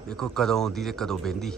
ਦੇਖੋ ਕਦੋਂ ਆਉਂਦੀ ਤੇ ਕਦੋਂ ਬਹਿੰਦੀ।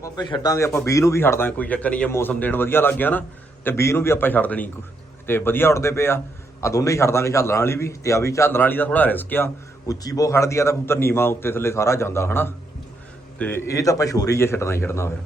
ਬਾਬੇ ਛੱਡਾਂਗੇ, ਆਪਾਂ 20 ਨੂੰ ਵੀ ਛੱਡ ਦਾਂਗੇ, ਕੋਈ ਚੱਕਰ ਨਹੀਂ ਜੇ ਮੌਸਮ ਦੇਣ ਵਧੀਆ ਲੱਗ ਗਿਆ ਨਾ, ਤੇ 20 ਨੂੰ ਵੀ ਆਪਾਂ ਛੱਡ ਦੇਣੀ ਤੇ ਵਧੀਆ ਉੱਡਦੇ ਪਏ ਆ। ਆ ਦੋਨੇ ਹੀ ਛੱਡ ਦਾਂਗੇ ਝਾਲਣ ਵਾਲੀ ਵੀ, ਤੇ ਆ ਵੀ ਝਾਲਣ ਵਾਲੀ ਦਾ ਥੋੜਾ ਰਿਸਕ ਆ। ਉੱਚੀ ਬਹੁਤ ਖੜਦੀ ਆ ਤਾਂ ਪੁੱਤਰ ਨੀਵਾ ਉੱਤੇ ਥੱਲੇ ਸਾਰਾ ਜਾਂਦਾ, ਹਨਾ। ਤੇ ਇਹ ਤਾਂ ਆਪਾਂ ਸ਼ੋਰੀ ਹੀ ਆ ਛੱਡਣਾ ਹੀ ਛੱਡਣਾ ਹੋਇਆ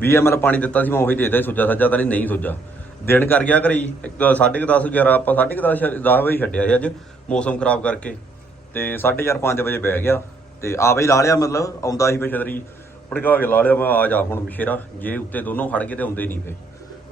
20 ml ਪਾਣੀ ਦਿੱਤਾ ਸੀ, ਮੈਂ ਉਹੀ ਦੇਦਾ ਸੁੱਜਾ ਸੱਜਾ ਤਾਂ ਨਹੀਂ ਨਹੀਂ ਸੁੱਜਾ। ਦਿਨ ਕਰ ਗਿਆ ਘਰੀ 10:30 11 ਆਪਾਂ 10:30 10 ਵਜੇ ਛੱਡਿਆ ਸੀ ਅੱਜ, ਮੌਸਮ ਖਰਾਬ ਕਰਕੇ, ਤੇ 4:30 5 ਵਜੇ ਬਹਿ ਗਿਆ, ਤੇ ਆ ਬਈ ਲਾ ਲਿਆ, ਮਤਲਬ ਆਉਂਦਾ ਸੀ ਮੈਂ ਛਤਰੀ ਭੜਕਾ ਕੇ ਲਾ ਲਿਆ, ਮੈਂ ਆ ਜਾ ਹੁਣ ਮਸ਼ੇਰਾ ਜੇ ਉੱਤੇ ਦੋਨੋਂ ਖੜ ਗਏ ਤੇ ਆਉਂਦੇ ਨਹੀਂ ਫੇ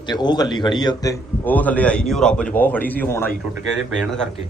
ਤੇ ਉਹ ਗੱਲੀ ਖੜੀ ਆ ਉੱਤੇ, ਉਹ ਥੱਲੇ ਆਈ ਨਹੀਂ, ਉਹ ਰੱਬ 'ਚ ਬਹੁਤ ਖੜੀ ਸੀ, ਹੁਣ ਆਈ ਟੁੱਟ ਕੇ ਇਹ ਬਹਿਣ ਕਰਕੇ।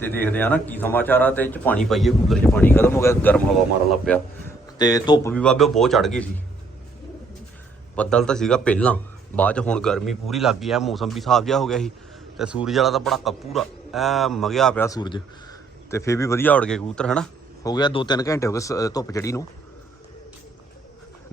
ਤੇ ਦੇਖਦੇ ਆ ਨਾ ਕੀ ਸਮਾਚਾਰ ਆ, ਤੇ ਇਹ 'ਚ ਪਾਣੀ ਪਾਈਏ, ਕੂਲਰ 'ਚ ਪਾਣੀ ਖਤਮ ਹੋ ਗਿਆ, ਗਰਮ ਹਵਾ ਮਾਰਨ ਲੱਗ ਪਿਆ। ਤੇ ਧੁੱਪ ਵੀ ਬਾਬੇ ਬਹੁਤ ਚੜ ਗਈ ਸੀ। ਬੱਦਲ ਤਾਂ ਸੀਗਾ ਪਹਿਲਾਂ, ਬਾਅਦ ਚ ਹੁਣ ਗਰਮੀ ਪੂਰੀ ਲੱਗ ਗਈ ਆ ਮੌਸਮ ਵੀ ਸਾਫ਼ ਜਿਹਾ ਹੋ ਗਿਆ ਸੀ। ਤੇ ਸੂਰਜ ਵਾਲਾ ਤਾਂ ਭੜਾਕਾ ਪੂਰਾ, ਐ ਮਗਿਆ ਪਿਆ ਸੂਰਜ। ਤੇ ਫੇਰ ਵੀ ਵਧੀਆ ਉੜ ਗਏ ਕਬੂਤਰ, ਹਨਾ? ਹੋ ਗਿਆ 2-3 ਘੰਟੇ ਹੋ ਗਏ ਸ- ਧੁੱਪ ਚੜੀ ਨੂੰ।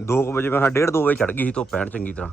2 ਵਜੇ ਮੈਂ 1:30 2 ਵਜੇ ਚੜ ਗਈ ਸੀ ਧੁੱਪ ਐਨ ਚੰਗੀ ਤਰ੍ਹਾਂ।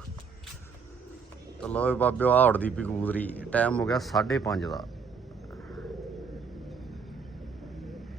ਤਾਂ ਲਓ ਵੀ ਬਾਬਿਓ ਆ ਉੜਦੀ ਪਈ ਕਬੂਤਰੀ, ਟਾਈਮ ਹੋ ਗਿਆ 5:30 ਦਾ।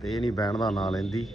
ਤੇ ਇਹ ਨਹੀਂ ਬਹਿਣ ਦਾ ਨਾਂ ਲੈਂਦੀ।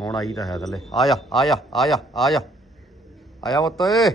ਹੁਣ ਆਈ ਤਾਂ ਹੈ ਥੱਲੇ। ਆ ਜਾ ਆ ਜਾ ਆ ਜਾ ਆ ਜਾ। ਆਇਆ ਜਾ ਪੁੱਤ ਓਏ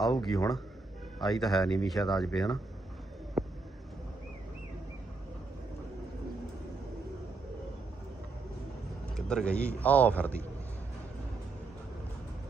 ਆਊਗੀ ਹੁਣ ਆਈ ਤਾਂ ਹੈ ਨਹੀਂ ਵੀ ਸ਼ਾਇਦ ਅੱਜ ਪੇ ਹਨਾ ਕਿੱਧਰ ਗਈ ਆ ਫਿਰਦੀ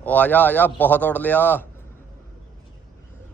ਉਹ ਆ ਜਾ ਆ ਜਾ ਬਹੁਤ ਉੜ ਲਿਆ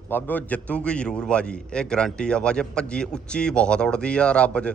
ਬਾਬੇ ਉਹ ਜਿੱਤੂਗੀ ਜ਼ਰੂਰ ਬਾਜੀ ਇਹ ਗਰੰਟੀ ਆ ਬਾਜੇ ਭੱਜੀ ਉੱਚੀ ਬਹੁਤ ਉੜਦੀ ਆ ਰੱਬ 'ਚ।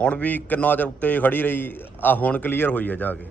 ਹੁਣ ਵੀ ਕਿੰਨਾ ਚਿਰ ਉੱਤੇ ਖੜੀ ਰਹੀ, ਆ ਹੁਣ ਕਲੀਅਰ ਹੋਈ ਆ ਜਾ ਕੇ।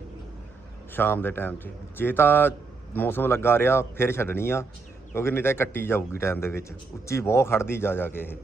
ਸ਼ਾਮ ਦੇ ਟਾਈਮ 'ਚ ਜੇ ਤਾਂ ਮੌਸਮ ਲੱਗਾ ਰਿਹਾ, ਫਿਰ ਛੱਡਣੀ ਆ, ਕਿਉਂਕਿ ਨਹੀਂ ਤਾਂ ਇਹ ਕੱਟੀ ਜਾਊਗੀ ਟਾਈਮ ਦੇ ਵਿੱਚ। ਉੱਚੀ ਬਹੁਤ ਖੜਦੀ ਜਾ ਜਾ ਕੇ ਇਹ।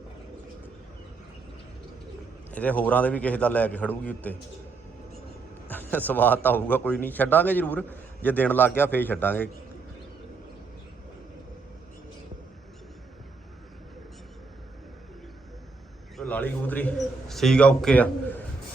ਇਹਦੇ ਹੋਰਾਂ ਦੇ ਵੀ ਕਿਸੇ ਦਾ ਲੈ ਕੇ ਖੜੂਗੀ ਉੱਤੇ। ਸਵਾਦ ਤਾਂ ਹੋਊਗਾ ਕੋਈ ਨਹੀਂ। ਛੱਡਾਂਗੇ ਜ਼ਰੂਰ। ਜੇ ਦਿਨ ਲੱਗ ਗਿਆ, ਫੇਰ ਛੱਡਾਂਗੇ। ਲਾਲੀ ਕਬੂਤਰੀ। ਸੀਗਾ ਓਕੇ ਆ।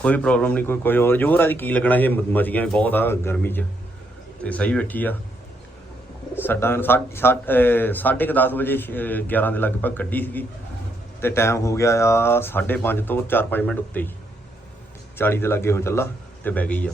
ਕੋਈ ਪ੍ਰੋਬਲਮ ਨਹੀਂ, ਕੋਈ ਕੋਈ ਹੋਰ। ਜੋਰ ਅੱਜ ਕੀ ਲੱਗਣਾ ਇਹ? ਮ- ਵੀ ਬਹੁਤ ਆ ਗਰਮੀ 'ਚ। ਤੇ ਸਹੀ ਬੈਠੀ ਆ। ਸਾਡਾ ਸਾਢੇ ਕੁ 10 ਵਜੇ ਸ਼- 11 ਦੇ ਲਗਭਗ ਕੱਢੀ ਸੀਗੀ। ਤੇ ਟਾਈਮ ਹੋ ਗਿਆ ਆ 5:30 ਤੋਂ 4-5 ਮਿੰਟ ਉੱਤੇ ਹੀ। 40 ਦੇ ਲੱਗੇ ਹੋ ਚੱਲਾ ਤੇ ਬਹਿ ਗਈ ਆ।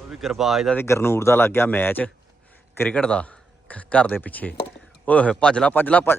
ਉਹ ਵੀ ਗਰਬਾਜ ਦਾ ਤੇ ਗਰਨੂਰ ਦਾ ਲੱਗ ਗਿਆ ਮੈਚ। ਕ੍ਰਿਕਟ ਦਾ ਘਰ ਦੇ ਪਿੱਛੇ। ਓਏ ਹੋਏ, ਭੱਜ ਲਾ ਭੱਜ ਲਾ, ਭੱਜ।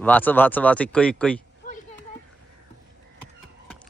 ਬਸ ਬਸ ਬਸ, ਇੱਕੋ ਹੀ ਇੱਕੋ ਹੀ।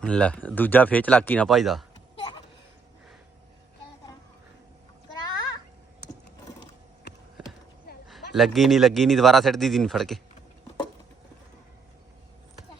ਲੈ, ਦੂਜਾ ਫੇਰ ਚਲਾਕੀ ਨਾ ਭੱਜਦਾ। ਲੱਗੀ ਨਹੀਂ ਲੱਗੀ ਨਹੀਂ, ਦੁਬਾਰਾ ਸਿੱਟ ਦੀ ਦਿਨ ਫੜ ਕੇ।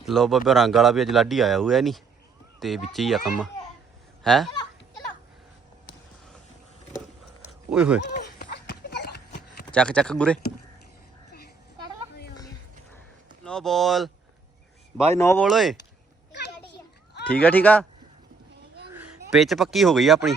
ਲੋ ਬੱਬੇ, ਰੰਗ ਵਾਲਾ ਵੀ ਅੱਜ ਲਾਡੀ ਆਇਆ ਹੋਇਆ ਨਹੀਂ ਤੇ ਵਿੱਚ ਹੀ ਆ ਕੰਮ। ਹੈ? ਓਏ ਹੋਏ। ਚੱਕ ਚੱਕ ਗੁਰੇ। ਨੋ ਬੋਲ। ਬਾਈ, ਨੋ ਬੋਲ ਓਏ। ਠੀਕ ਆ ਠੀਕ ਆ? ਪਿੱਚ ਪੱਕੀ ਹੋ ਗਈ ਆ ਆਪਣੀ।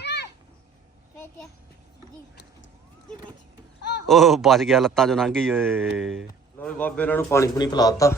ਉਹ ਬਚ ਗਿਆ ਲੱਤਾਂ ਚੋਂ ਲੰਘ ਗਈ, ਓਏ। ਲੋ ਬਾਬੇ ਇਹਨਾਂ ਨੂੰ ਪਾਣੀ ਪੁਣੀ ਪਿਲਾਤਾ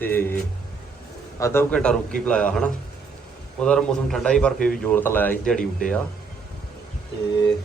ਤੇ ਅੱਧਾ ਘੰਟਾ ਰੁਕ ਕੇ ਪਿਲਾਇਆ, ਹਨਾ? ਉਹਦਾ ਮੌਸਮ ਠੰਡਾ ਹੀ ਪਰ ਫੇਰ ਵੀ ਜ਼ੋਰ ਤਾਂ ਲਾਇਆ ਸੀ, ਦਿਹਾੜੀ ਉੱਡੇ ਆ। ਤੇ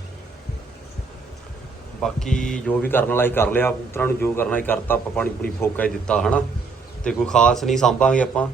ਬਾਕੀ ਜੋ ਵੀ ਕਰਨ ਵਾਲਾ ਹੀ ਕਰ ਲਿਆ ਕਬੂਤਰਾਂ ਨੂੰ ਜੋ ਕਰਨਾ ਹੀ ਕਰਤਾ, ਆਪਾਂ ਪਾਣੀ ਪੂਣੀ ਫੋਕਾ ਹੀ ਦਿੱਤਾ, ਹਨਾ? ਤੇ ਕੋਈ ਖਾਸ ਨਹੀਂ, ਸੰਭਾਂਗੇ ਆਪਾਂ।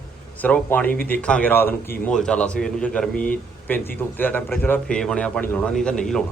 ਸਿਰਫ ਪਾਣੀ ਵੀ ਦੇਖਾਂਗੇ ਰਾਤ ਨੂੰ ਕੀ ਮਾਹੌਲ ਚੱਲਾ ਸਵੇਰ ਨੂੰ ਜੇ ਗਰਮੀ 35 ਤੋਂ ਉੱਤੇ ਦਾ ਟੈਂਪਰੇਚਰ ਆ ਫੇ ਬਣਿਆ ਪਾਣੀ ਲਾਉਣਾ, ਨਹੀਂ ਤਾਂ ਨਹੀਂ ਲਾਉਣਾ।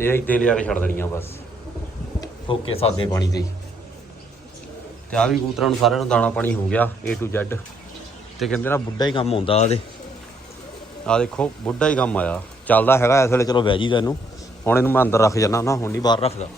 ਇਹ ਇੱਦਾਂ ਲਿਆ ਕੇ ਛੱਡ ਦੇਣੀਆਂ ਬਸ। ਫੋਕੇ ਸਾਦੇ ਪਾਣੀ ਤੇ ਹੀ। ਤੇ ਆ ਵੀ ਕਬੂਤਰਾਂ ਨੂੰ ਸਾਰਿਆਂ ਨੂੰ ਦਾਣਾ ਪਾਣੀ ਹੋ ਗਿਆ, A to Z ਤੇ ਕਹਿੰਦੇ ਨਾ ਬੁੱਢਾ ਹੀ ਕੰਮ ਹੁੰਦਾ ਆ ਦੇ। ਆ ਦੇਖੋ, ਬੁੱਢਾ ਹੀ ਕੰਮ ਆਇਆ। ਚੱਲਦਾ ਹੈਗਾ ਇਸ ਵੇਲੇ, ਚਲੋ ਬਹਿ ਜੀਦਾ ਇਹਨੂੰ। ਹੁਣ ਇਹਨੂੰ ਮੈਂ ਅੰਦਰ ਰੱਖ ਜਾਣਾ ਨਾ ਹੁਣ ਨਹੀਂ ਬਾਹਰ ਰੱਖਦਾ।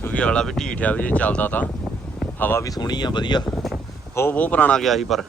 ਕਿਉਂਕਿ ਅਗਲਾ ਵੀ ਢੀਠ ਆ ਵੀ ਜੇ ਚੱਲਦਾ ਤਾਂ। ਹਵਾ ਵੀ ਸੋਹਣੀ ਆ, ਵਧੀਆ। ਹੋ ਬਹੁਤ ਪੁਰਾਣਾ ਗਿਆ ਸੀ ਪਰ।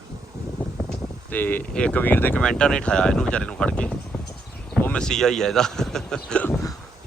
ਤੇ ਇੱਕ ਵੀਰ ਦੇ ਕਮੈਂਟਾਂ ਨੇ ਠਾਇਆ ਇਹਨੂੰ ਵਿਚਾਰੇ ਨੂੰ ਫੜ ਕੇ। ਉਹ ਮੈਸੇਜ ਹੀ ਆ ਇਹਦਾ।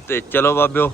ਤੇ ਚਲੋ ਬਾਬਿਓ,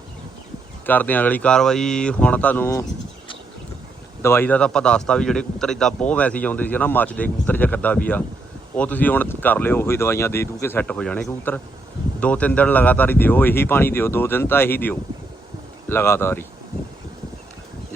ਕਰਦੇ ਹਾਂ ਅਗਲੀ ਕਾਰਵਾਈ। ਹੁਣ ਤੁਹਾਨੂੰ ਦਵਾਈ ਦਾ ਤਾਂ ਆਪਾਂ ਦੱਸਤਾ ਵੀ ਜਿਹੜੇ ਕਬੂਤਰ ਇਦਾਂ ਬਹੁਤ ਮੈਸੇਜ ਆਉਂਦੇ ਸੀ ਨਾ ਮੱਚਦੇ ਕਬੂਤਰ ਜਾਂ ਕੱਦਾ ਵੀ ਆ, ਉਹ ਤੁਸੀਂ ਹੁਣ ਕਰ ਲਿਓ, ਉਹੀ ਦਵਾਈਆਂ ਦੇ ਦੂ ਕੇ ਸੈੱਟ ਹੋ ਜਾਣੇ ਕਬੂਤਰ। ਦੋ ਤਿੰਨ ਦਿਨ ਲਗਾਤਾਰ ਹੀ ਦਿਓ, ਇਹੀ ਪਾਣੀ ਦਿਓ, ਦੋ ਦਿਨ ਤਾਂ ਇਹੀ ਦਿਓ। ਲਗਾਤਾਰ ਹੀ।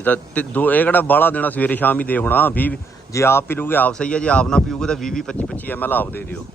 ਤਾਂ ਤੇ ਦੋ ਇਹ ਕਿਹੜਾ ਬਾਹਲਾ ਦੇਣਾ ਸਵੇਰੇ ਸ਼ਾਮ ਹੀ ਦੇ ਹੋਣਾ 20 ਜੇ ਆਪ ਪੀ ਪੀਲੂਗੇ ਆਪ ਸਹੀ ਹੈ ਜੇ ਆਪ ਨਾ ਪੀਓਗੇ ਤਾਂ 20 20 25 25 ਐਮਐਲ ਆਪ ਦੇ ਦਿਓ।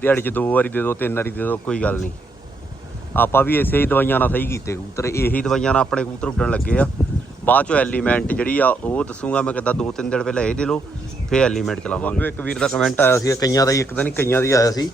ਦਿਹਾੜੀ 'ਚ ਦੋ ਵਾਰੀ ਦੇ ਦਿਓ ਤਿੰਨ ਵਾਰੀ ਦੇ ਦਿਓ ਕੋਈ ਗੱਲ ਨਹੀਂ। ਆਪਾਂ ਵੀ ਇਸੇ ਹੀ ਦਵਾਈਆਂ ਨਾਲ ਸਹੀ ਕੀਤੇ, ਕਬੂਤਰ ਇਹੀ ਦਵਾਈਆਂ ਨਾਲ ਆਪਣੇ ਕਬੂਤਰ ਉੱਡਣ ਲੱਗੇ ਆ। ਬਾਅਦ ਚੋਂ ਐਲੀਮੈਂਟ ਜਿਹੜੀ ਆ, ਉਹ ਦੱਸੂਗਾ, ਮੈਂ ਕਿੱਦਾਂ ਦੋ ਤਿੰਨ ਦਿਨ ਪਹਿਲਾਂ ਇਹ ਦੇ ਲਓ, ਫੇਰ ਐਲੀਮੈਂਟ ਚਲਾਵਾਂਗੇ। ਇੱਕ ਵੀਰ ਦਾ ਕਮੈਂਟ ਆਇਆ ਸੀ, ਕਈਆਂ ਦਾ ਹੀ, ਇੱਕ ਤਾਂ ਨਹੀਂ, ਕਈਆਂ ਦੀ ਆਇਆ ਸੀ,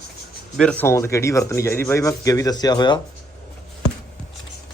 ਵੀ ਰਸੌਂਦ ਕਿਹੜੀ ਵਰਤਣੀ ਚਾਹੀਦੀ? ਬਾਈ, ਮੈਂ ਅੱਗੇ ਵੀ ਦੱਸਿਆ ਹੋਇਆ।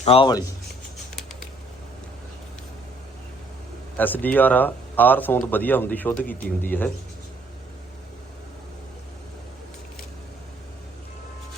ਆਹ ਵਾਲੀ। ਐਸਡੀਆਰ ਆ, ਆਰ ਸੌਂਦ ਵਧੀਆ ਹੁੰਦੀ, ਸ਼ੁੱਧ ਕੀਤੀ ਹੁੰਦੀ ਹੈ ਇਹ।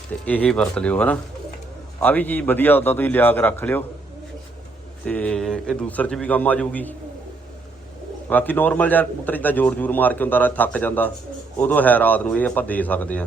ਤੇ ਇਹ ਵਰਤ ਲਿਓ, ਹਨਾ। ਆ ਵੀ ਚੀਜ਼ ਵਧੀਆ ਉਦਾਂ ਤੁਸੀਂ ਲਿਆ ਕੇ ਰੱਖ ਲਿਓ। ਤੇ ਇਹ ਦੂਸਰ ਚ ਵੀ ਕੰਮ ਆ ਜਾਊਗੀ। ਬਾਕੀ ਨਾਰਮਲ ਯਾਰ ਕਬੂਤਰ ਇਦਾਂ ਜ਼ੋਰ ਜ਼ੋਰ ਮਾਰ ਕੇ ਹੁੰਦਾ ਰਾ ਥੱਕ ਜਾਂਦਾ, ਉਦੋਂ ਹੈ ਰਾਤ ਨੂੰ ਇਹ ਆਪਾਂ ਦੇ ਸਕਦੇ ਆ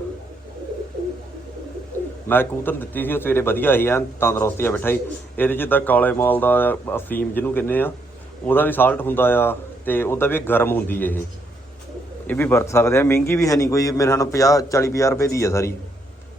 ਮੈਂ ਕਬੂਤਰ ਦਿੱਤੀ ਸੀ, ਉਹ ਸਵੇਰੇ ਵਧੀਆ ਹੀ ਐਨ ਤੰਦਰੁਸਤੀ ਆ ਬੈਠਾ ਸੀ ਇਹਦੇ ਚ ਤਾਂ ਕਾਲੇ ਮਾਲ ਦਾ ਅਫੀਮ ਜਿਹਨੂੰ ਕਹਿੰਦੇ ਆ। ਉਹਦਾ ਵੀ ਸਾਲਟ ਹੁੰਦਾ ਆ ਤੇ ਉਹਦਾ ਵੀ ਗਰਮ ਹੁੰਦੀ ਇਹ। ਇਹ ਵੀ ਵਰਤ ਸਕਦੇ ਆ। ਮਹਿੰਗੀ ਵੀ ਹੈ ਨਹੀਂ ਕੋਈ। ਮੇਰੇ ਨਾਲ 50 40 50 ਰੁਪਏ ਦੀ ਆ ਸਾਰੀ।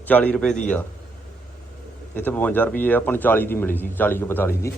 40 ਰੁਪਏ ਦੀ ਆ। ਇੱਥੇ 52 ਰੁਪਏ ਆਪਾਂ ਨੂੰ 40 ਦੀ ਮਿਲੀ ਸੀ 40 ਕਿ 42 ਦੀ।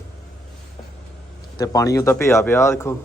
ਤੇ ਪਾਣੀ ਉਹਦਾ ਭਿਆ ਪਿਆ, ਦੇਖੋ।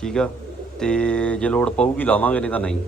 ਠੀਕ ਆ। ਤੇ ਜੇ ਲੋੜ ਪਊਗੀ ਲਾਵਾਂਗੇ, ਨਹੀਂ ਤਾਂ ਨਹੀਂ।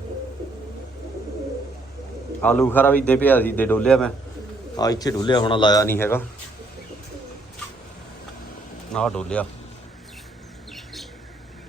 ਆਲੂ ਖਰਾ ਵੀ ਇੱਦੇ ਪਿਆ ਸੀ, ਇੱਦੇ ਡੋਲਿਆ ਮੈਂ। ਆ ਇੱਥੇ ਡੋਲਿਆ ਹੋਣਾ, ਲਾਇਆ ਨਹੀਂ ਹੈਗਾ। ਨਾ ਡੋਲਿਆ।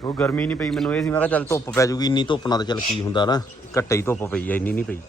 ਉਹ ਗਰਮੀ ਨਹੀਂ ਪਈ ਮੈਨੂੰ ਇਹ ਸੀ, ਮੈਂ ਕਿਹਾ ਚੱਲ ਧੁੱਪ ਪੈ ਜੂਗੀ, ਇੰਨੀ ਧੁੱਪ ਨਾਲ ਤਾਂ ਚੱਲ ਕੀ ਹੁੰਦਾ ਨਾ? ਘੱਟੇ ਹੀ ਧੁੱਪ ਪਈ ਆ, ਇੰਨੀ ਨਹੀਂ ਪਈ।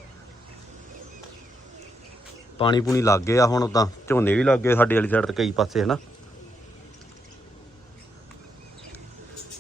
ਪਾਣੀ ਪੂਣੀ ਲੱਗ ਗਿਆ ਹੁਣ ਉਦਾਂ ਝੋਨੇ ਵੀ ਲੱਗ ਗਏ ਸਾਡੇ ਵਾਲੀ ਸਾਈਡ ਤੇ ਕਈ ਪਾਸੇ, ਹਨਾ?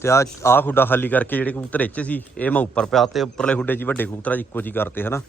ਤੇ ਆ ਆ ਖੁੱਡਾ ਖਾਲੀ ਕਰਕੇ ਜਿਹੜੇ ਕਬੂਤਰ ਇੱਚ ਸੀ, ਇਹ ਮੈਂ ਉੱਪਰ ਪਿਆ ਤੇ ਉੱਪਰਲੇ ਖੁੱਡੇ 'ਚ ਵੱਡੇ ਕਬੂਤਰਾਂ 'ਚ ਇੱਕੋ ਜੀ ਕਰਤੇ, ਹਨਾ?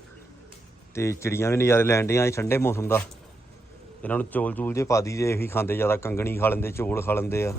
ਤੇ ਚਿੜੀਆਂ ਵੀ ਨਜ਼ਾਰੇ ਲੈਣ ਡੀਆਂ ਇਹ ਠੰਡੇ ਮੌਸਮ ਦਾ। ਇਹਨਾਂ ਨੂੰ ਚੋਲ ਚੂਲ ਜੇ ਪਾ ਦੀ ਜੇ ਇਹੀ ਖਾਂਦੇ ਜ਼ਿਆਦਾ, ਕੰਗਣੀ ਖਾ ਲੈਂਦੇ, ਚੋਲ ਖਾ ਲੈਂਦੇ ਆ।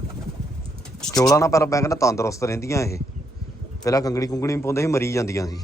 ਚੋਲਾਂ ਨਾਲ ਪਰ ਮੈਂ ਕਹਿੰਦਾ ਤੰਦਰੁਸਤ ਰਹਿੰਦੀਆਂ ਇਹ। ਪਹਿਲਾਂ ਕੰਗਣੀ ਕੁੰਗਣੀ ਪਾਉਂਦੇ ਸੀ, ਮਰੀ ਜਾਂਦੀਆਂ ਸੀ।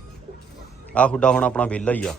ਆਹ ਹੁੱਡਾ ਹੁਣ ਆਪਣਾ ਵਿਹਲਾ ਹੀ ਆ।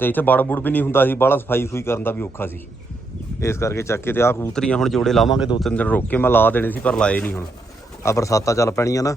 ਤੇ ਇੱਥੇ ਬੜ ਬੁੜ ਵੀ ਨਹੀਂ ਹੁੰਦਾ ਸੀ, ਬਾਹਲਾ ਸਫ਼ਾਈ ਸੂਈ ਕਰਨ ਦਾ ਵੀ ਔਖਾ ਸੀ। ਇਸ ਕਰਕੇ ਚੱਕ ਕੇ ਤੇ ਆਹ ਕਬੂਤਰੀਆਂ ਹੁਣ ਜੋੜੇ ਲਾਵਾਂਗੇ, ਦੋ ਤਿੰਨ ਦਿਨ ਰੋਕ ਕੇ ਮੈਂ ਲਾ ਦੇਣੇ ਸੀ, ਪਰ ਲਾਏ ਨਹੀਂ ਹੁਣ। ਆ ਬਰਸਾਤਾਂ ਚੱਲ ਪੈਣੀਆਂ ਨਾ,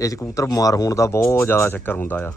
ਇਹ 'ਚ ਕਬੂਤਰ ਬਿਮਾਰ ਹੋਣ ਦਾ ਬਹੁਤ ਜ਼ਿਆਦਾ ਚੱਕਰ ਹੁੰਦਾ ਆ।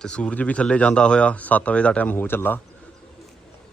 ਤੇ ਸੂਰਜ ਵੀ ਥੱਲੇ ਜਾਂਦਾ ਹੋਇਆ 7 ਵਜੇ ਦਾ ਟਾਈਮ ਹੋ ਚੱਲਾ।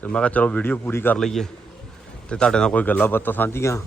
ਤੇ ਮੈਂ ਕਿਹਾ ਚਲੋ ਵੀਡੀਓ ਪੂਰੀ ਕਰ ਲਈਏ ਤੇ ਤੁਹਾਡੇ ਨਾਲ ਕੋਈ ਗੱਲਾਂ ਬਾਤਾਂ ਸਾਂਝੀਆਂ।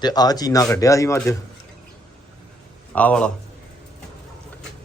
ਤੇ ਆਹ ਚੀਨਾ ਕੱਢਿਆ ਸੀ ਮੈਂ ਅੱਜ। ਆਹ ਵਾਲਾ।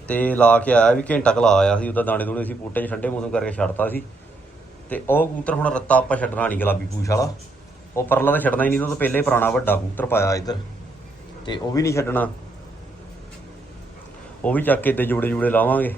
ਤੇ ਲਾ ਕੇ ਆਇਆ ਵੀ ਘੰਟਾ ਕੁ ਲਾ ਆਇਆ ਸੀ, ਉਹਦਾ ਦਾਣੇ ਦੂਣੇ ਸੀ ਬੂਟੇ 'ਚ ਠੰਡੇ ਮੌਸਮ ਕਰਕੇ ਛੱਡਤਾ ਸੀ। ਤੇ ਉਹ ਕਬੂਤਰ ਹੁਣ ਰੱਤਾ ਆਪਾਂ ਛੱਡਣਾ ਨਹੀਂ ਗੁਲਾਬੀ ਪੂਛ ਵਾਲਾ। ਉਹ ਪਰਲਾ ਤਾਂ ਛੱਡਣਾ ਹੀ ਨਹੀਂ, ਉਹ ਤਾਂ ਪਹਿਲੇ ਹੀ ਪੁਰਾਣਾ ਵੱਡਾ ਕਬੂਤਰ ਪਾਇਆ ਇੱਧਰ। ਤੇ ਉਹ ਵੀ ਨਹੀਂ ਛੱਡਣਾ। ਉਹ ਵੀ ਚੱਕ ਕੇ ਤੇ ਜੋੜੇ ਜੋੜੇ ਲਾਵਾਂਗੇ।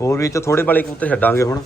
ਹੋਰ ਵੀ ਚ ਥੋੜੇ ਵਾਲੇ ਕਬੂਤਰ ਛੱਡਾਂਗੇ ਹੁਣ।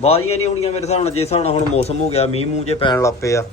ਬਾਜ਼ੀਆਂ ਨਹੀਂ ਹੋਣੀਆਂ ਮੇਰੇ ਹਿਸਾਬ ਨਾਲ, ਜੇ ਹਿਸਾਬ ਨਾਲ ਹੁਣ ਮੌਸਮ ਹੋ ਗਿਆ, ਮੀਂਹ ਮੂੰਹ ਜੇ ਪੈਣ ਲੱਗ ਪਏ ਆ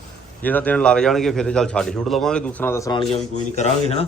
ਜੇ ਤਾਂ ਦਿਨ ਲੱਗ ਜਾਣਗੇ, ਫਿਰ ਚੱਲ ਛੱਡ ਛੁੱਟ ਲਵਾਂਗੇ, ਦੂਸਰਾ ਦਸਣ ਵਾਲੀਆਂ ਵੀ ਕੋਈ ਨਹੀਂ ਕਰਾਂਗੇ, ਹਨਾ?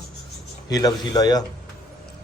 ਹੀਲਾ ਵਸੀਲਾ ਆ,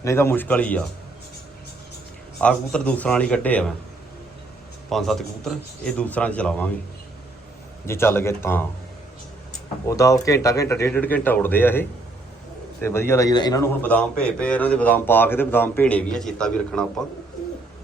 ਨਹੀਂ ਤਾਂ ਮੁਸ਼ਕਲ ਹੀ ਆ। ਆ ਕਬੂਤਰ ਦੂਸਰਾ ਵਾਲੀ ਕੱਢੇ ਆ ਮੈਂ। ਪੰਜ ਸੱਤ ਕਬੂਤਰ, ਇਹ ਦੂਸਰਾ ਚਲਾਵਾਂਗੇ। ਜੇ ਚੱਲ ਗਏ ਤਾਂ। ਉਹਦਾ ਘੰਟਾ ਘੰਟਾ, ਡੇਢ ਡੇਢ ਘੰਟਾ ਉੜਦੇ ਆ ਇਹ। ਤੇ ਵਧੀਆ ਲੱਗਦਾ, ਇਹਨਾਂ ਨੂੰ ਹੁਣ ਬਦਾਮ ਭੇ ਪਏ ਇਹਨਾਂ ਦੇ ਬਦਾਮ ਪਾ ਕੇ ਤੇ ਬਦਾਮ ਭੇਣੇ ਵੀ ਆ, ਚੇਤਾ ਵੀ ਰੱਖਣਾ ਆਪਾਂ।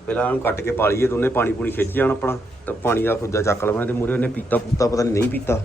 ਪਹਿਲਾਂ ਇਹਨੂੰ ਕੱਟ ਕੇ ਪਾ ਲਈਏ ਦੋਨੇ ਪਾਣੀ ਪੂਣੀ ਖਿੱਚ ਜਾਣ ਆਪਣਾ, ਤਾਂ ਪਾਣੀ ਦਾ ਖੁੱਜਾ ਚੱਕ ਲਵਾਂ ਤੇ ਮੂਰੇ ਉਹਨੇ ਪੀਤਾ ਪੂਤਾ ਪਤਾ ਨਹੀਂ ਨਹੀਂ ਪੀਤਾ।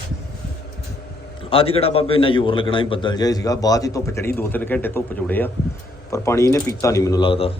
ਅੱਜ ਕਿਹੜਾ ਬਾਬੇ ਇੰਨਾ ਜ਼ੋਰ ਲੱਗਣਾ ਹੀ ਬੱਦਲ ਜਿਹਾ ਸੀਗਾ, ਬਾਅਦ 'ਚ ਧੁੱਪ ਚੜੀ 2-3 ਘੰਟੇ ਧੁੱਪ ਜੁੜੇ ਆ, ਪਰ ਪਾਣੀ ਇਹਨੇ ਪੀਤਾ ਨਹੀਂ ਮੈਨੂੰ ਲੱਗਦਾ।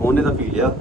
ਉਹਨੇ ਤਾਂ ਪੀ ਲਿਆ।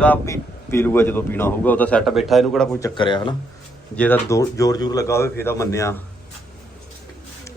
ਜਾਂ ਵੀ ਪੀ ਲੂਗਾ ਜਦੋਂ ਪੀਣਾ ਹੋਊਗਾ ਉਹਦਾ ਸੈੱਟ ਬੈਠਾ, ਇਹਨੂੰ ਕਿਹੜਾ ਕੋਈ ਚੱਕਰ ਆ, ਹਨਾ? ਜੇ ਤਾਂ ਦੋ- ਜ਼ੋਰ ਜ਼ੋਰ ਲੱਗਾ ਹੋਵੇ, ਫੇਰ ਤਾਂ ਮੰਨਿਆ।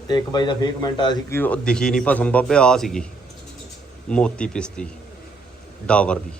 ਤੇ ਇੱਕ ਬਾਈ ਦਾ ਫੇਕ ਕਮੈਂਟ ਆਇਆ ਸੀ ਕਿ ਉਹ ਦਿਖੀ ਨਹੀਂ ਭਸਮ ਬਾਬੇ, ਆ ਸੀਗੀ। ਮੋਤੀ ਪਿਸਤੀ, ਡਾਵਰ ਦੀ।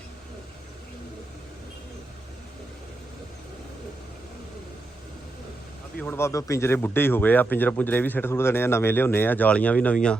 ਹੁਣ ਬਾਬੇ ਉਹ ਪਿੰਜਰੇ ਬੁੱਢੇ ਹੀ ਹੋ ਗਏ ਆ। ਪਿੰਜਰੇ ਪੁੰਜਰੇ ਵੀ ਸਿੱਟ ਸੁੱਟ ਦੇਣੇ ਆ, ਨਵੇਂ ਲਿਆਉਣੇ ਆ, ਜਾਲੀਆਂ ਵੀ ਨਵੀਆਂ।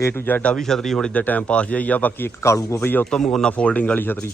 A ਟੂ Z ਆ ਵੀ ਛਤਰੀ ਹੁਣ ਇਦਾਂ ਟਾਈਮ ਪਾਸ ਜਾਈ ਆ, ਬਾਕੀ ਇੱਕ ਕਾਲੂ ਕੋ ਪਈ ਆ, ਉਤੋਂ ਮੰਗੋਨਾ ਫੋਲਡਿੰਗ ਵਾਲੀ ਛਤਰੀ।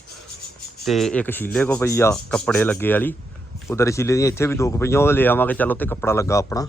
ਤੇ ਇੱਕ ਸ਼ੀਲੇ ਕੋ ਪਈ ਆ, ਕੱਪੜੇ ਲੱਗੇ ਵਾਲੀ। ਉਧਰ ਸ਼ੀਲੇ ਦੀਆਂ ਇੱਥੇ ਵੀ ਦੋ ਕੁ ਪਈਆਂ ਉਹ ਲੈ ਆਵਾਂਗੇ, ਚੱਲ ਉੱਤੇ ਕੱਪੜਾ ਲੱਗਾ ਆਪਣਾ।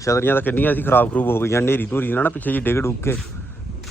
ਛਤਰੀਆਂ ਤਾਂ ਕਿੰਨੀਆਂ ਸੀ, ਖਰਾਬ ਖਰੂਬ ਹੋ ਗਈਆਂ ਨੇਰੀ ਧੂਰੀ ਨਾਲ ਨਾ ਪਿੱਛੇ ਜੀ ਡਿੱਗ ਡੁੱਗ ਕੇ।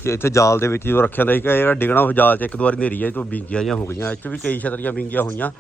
ਤੇ ਇੱਥੇ ਜਾਲ ਦੇ ਵਿੱਚ ਜੋ ਰੱਖਿਆ ਹੁੰਦਾ ਸੀ ਕਿ ਇਹ ਜਿਹੜਾ ਡਿੱਗਣਾ, ਉਹ ਜਾਲ 'ਚ ਇੱਕ ਦੋ ਵਾਰੀ ਨੇਰੀ ਆਈ ਤੋਂ ਬਿੰਗੀਆਂ ਜਾਂ ਹੋ ਗਈਆਂ। ਇਹ 'ਚ ਵੀ ਕਈ ਛਤਰੀਆਂ ਬਿੰਗੀਆਂ ਹੋਈਆਂ,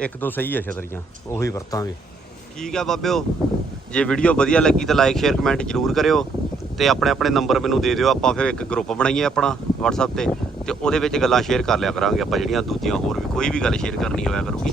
ਇੱਕ ਦੋ ਸਹੀ ਆ ਛਤਰੀਆਂ, ਉਹੀ ਵਰਤਾਂਗੇ। ਠੀਕ ਆ ਬਾਬਿਓ। ਜੇ ਵੀਡੀਓ ਵਧੀਆ ਲੱਗੀ ਤਾਂ ਲਾਈਕ ਸ਼ੇਅਰ ਕਮੈਂਟ ਜ਼ਰੂਰ ਕਰਿਓ ਤੇ ਆਪਣੇ ਆਪਣੇ ਨੰਬਰ ਮੈਨੂੰ ਦੇ ਦਿਓ। ਆਪਾਂ ਫਿਰ ਇੱਕ ਗਰੁੱਪ ਬਣਾਈਏ ਆਪਣਾ WhatsApp ਤੇ ਤੇ ਉਹਦੇ ਵਿੱਚ ਗੱਲਾਂ ਸ਼ੇਅਰ ਕਰ ਲਿਆ ਕਰਾਂਗੇ ਆਪਾਂ, ਜਿਹੜੀਆਂ ਦੂਜੀਆਂ ਹੋਰ ਵੀ ਕੋਈ ਵੀ ਗੱਲ ਸ਼ੇਅਰ ਕਰਨੀ ਹੋਇਆ ਕਰੂਗੀ।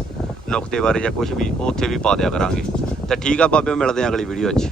ਨੁਕਤੇ ਬਾਰੇ ਜਾਂ ਕੁਝ ਵੀ ਉਹ ਉੱਥੇ ਵੀ ਪਾ ਦਿਆ ਕਰਾਂਗੇ। ਤਾਂ ਠੀਕ ਆ ਬਾਬਿਓ, ਮਿਲਦੇ ਆਂ ਅਗਲੀ ਵੀਡੀਓ 'ਚ।